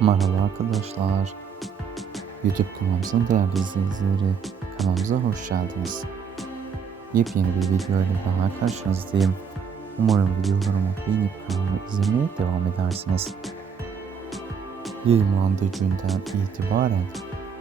Merhaba arkadaşlar. YouTube kanalımızın değerli izleyicileri. Kanalımıza hoş geldiniz. Yepyeni bir video ile daha karşınızdayım. Umarım videolarımı beğenip kanalımı izlemeye devam edersiniz. Yayınlandığı günden itibaren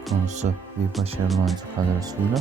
konusu ve başarılı oyuncu kadrosuyla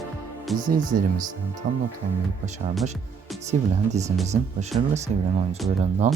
izleyicilerimizden tam not almayı başarmış sevilen dizimizin başarılı sevilen oyuncularından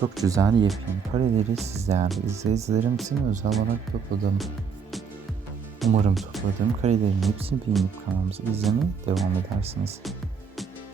çok güzel yepyeni kareleri sizlerle izleyicilerim için özel olarak topladım. Umarım topladığım karelerin hepsini beğenip kanalımızı izlemeye devam edersiniz.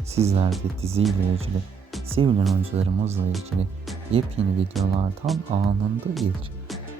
Sizler de diziyle ilgili, sevilen oyuncularımızla ilgili yepyeni videolardan anında ilk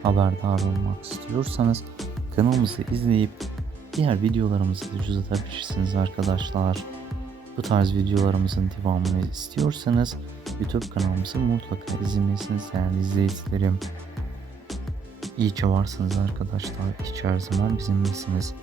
haberdar olmak istiyorsanız kanalımızı izleyip diğer videolarımızı da göz atabilirsiniz arkadaşlar. Bu tarz videolarımızın devamını istiyorsanız YouTube kanalımızı mutlaka izlemesiniz değerli izleyicilerim. İyi ki varsınız arkadaşlar. Hiç her zaman bizimlesiniz.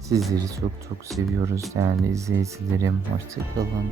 Sizleri çok çok seviyoruz değerli izleyicilerim. Hoşçakalın.